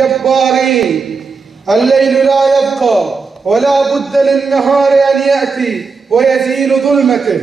الجبارين الليل لا يبقى ولا بد للنهار أن يأتي ويزيل ظلمته.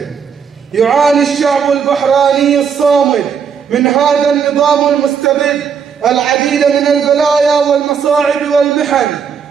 يعاني الشعب البحراني الصامد من هذا النظام المستبد العديد من البلايا والمصاعب والمحن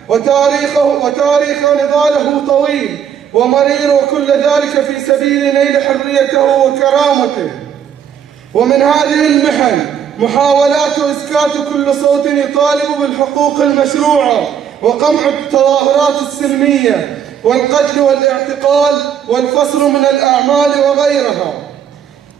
وتاريخه وتاريخ نضاله طويل ومرير وكل ذلك في سبيل نيل حريته وكرامته. ومن هذه المحن محاولات إسكات كل صوت يطالب بالحقوق المشروعة وقمع التظاهرات السلمية والقتل والاعتقال والفصل من الأعمال وغيرها.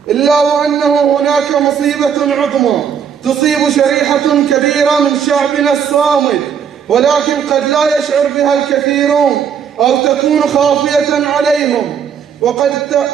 إلا وأنه هناك مصيبة عظمى تصيب شريحة كبيرة من شعبنا الصامد ولكن قد لا يشعر بها الكثيرون أو تكون خافية عليهم. وقد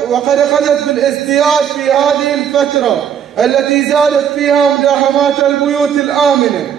وقد أخذت بالازدياد في هذه الفترة. التي زادت فيها مداهمات البيوت الآمنة.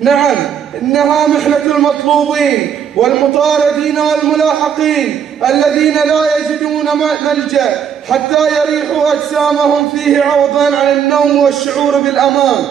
نعم إنها محنة المطلوبين والمطاردين والملاحقين الذين لا يجدون ملجأ حتى يريحوا أجسامهم فيه عوضا عن النوم والشعور بالأمان.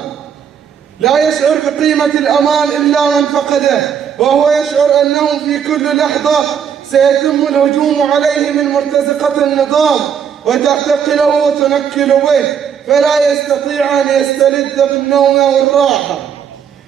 لا يشعر بقيمة الأمان إلا من فقده وهو يشعر أنه في كل لحظة سيتم الهجوم عليه من مرتزقة النظام وتعتقله وتنكل به. فلا يستطيع أن يستلذ بالنوم والراحة.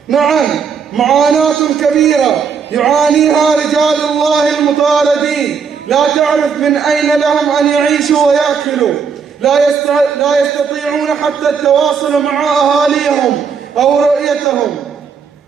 نعم معاناة كبيرة يعانيها رجال الله المطاردين. لا تعرف من أين لهم أن يعيشوا ويأكلوا. لا, لا يستطيعون حتى التواصل مع أهاليهم أو رؤيتهم.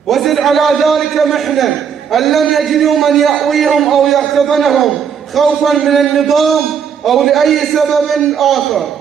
وزد على ذلك محنة. أن لم يجدوا من يأويهم أو يحتضنهم خوفا من النظام أو لأي سبب آخر.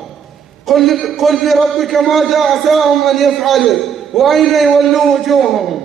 قل, قل لربك ماذا عساهم أن يفعلوا وأين يولوا وجوههم؟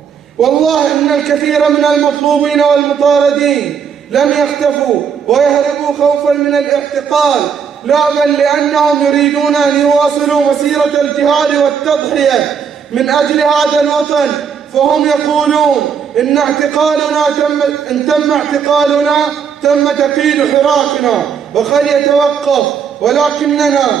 والله إن الكثير من المطلوبين والمطاردين لم يختفوا ويهربوا خوفا من الاعتقال لا بل لأنهم يريدون أن يواصلوا مسيرة الجهاد والتضحية. من أجل هذا الوطن فهم يقولون إن اعتقالنا تم إن تم اعتقالنا تم تقييد حراكنا وقد يتوقف ولكننا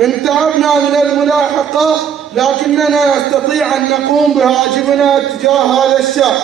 إن تعبنا من الملاحقة لكننا نستطيع أن نقوم بواجبنا تجاه هذا الشعب.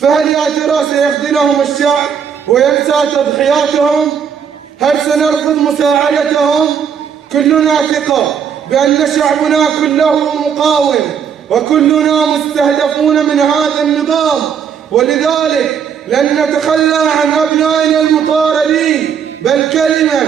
فهل يا ترى سيخذلهم الشعب وينسى تضحياتهم؟ هل سنرفض مساعدتهم؟ كلنا ثقة بأن شعبنا كله مقاوم وكلنا مستهدفون من هذا النظام ولذلك لن نتخلى عن أبنائنا المطاردين بل كلمة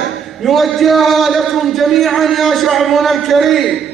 نوجهها لكم جميعا يا شعبنا الكريم.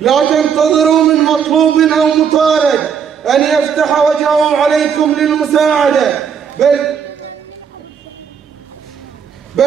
لا تنتظروا من مطلوب أو مطارد أن يفتح وجهه عليكم للمساعدة. بل بل,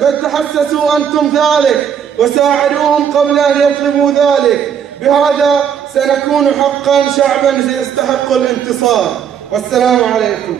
بل تحسسوا أنتم ذلك وساعدوهم قبل أن يطلبوا ذلك. بهذا سنكون حقا شعبا يستحق الانتصار. والسلام عليكم.